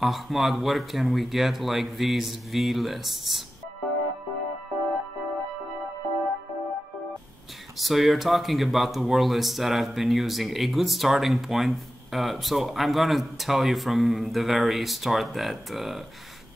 Ahmad, where can we get like these V lists? So you're talking about the word list that I've been using. A good starting point. Uh, so I'm gonna tell you from the very start that uh,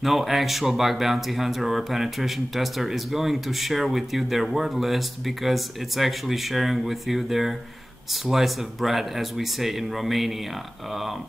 no actual bug bounty hunter or penetration tester is going to share with you their word list because it's actually sharing with you their slice of bread, as we say in Romania. Um,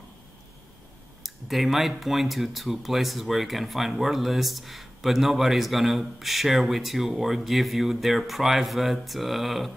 they might point you to places where you can find word lists, but nobody's gonna share with you or give you their private uh,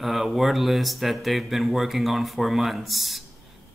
uh, word list that they've been working on for months.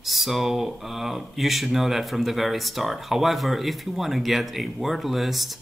So uh, you should know that from the very start. However, if you want to get a word list,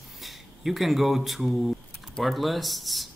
you can go to word lists.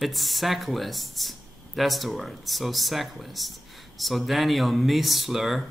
It's SecLists. That's the word. So sec list. So Daniel Miessler,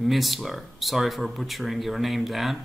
Miessler. Sorry for butchering your name, Dan.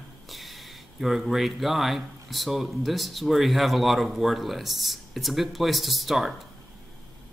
You're a great guy. So this is where you have a lot of word lists. It's a good place to start.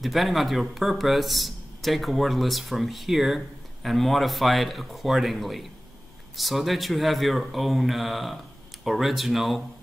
Depending on your purpose, take a word list from here and modify it accordingly so that you have your own uh, original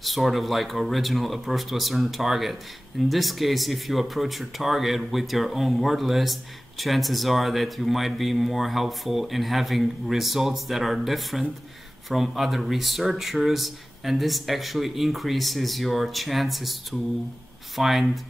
sort of like original approach to a certain target. In this case, if you approach your target with your own word list, chances are that you might be more helpful in having results that are different from other researchers and this actually increases your chances to find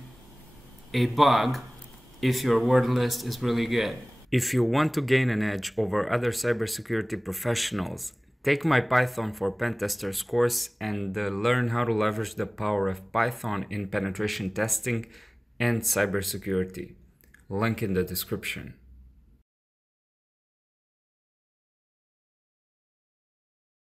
a bug if your word list is really good. If you want to gain an edge over other cybersecurity professionals, take my Python for Pentesters course and uh, learn how to leverage the power of Python in penetration testing and cybersecurity. Link in the description.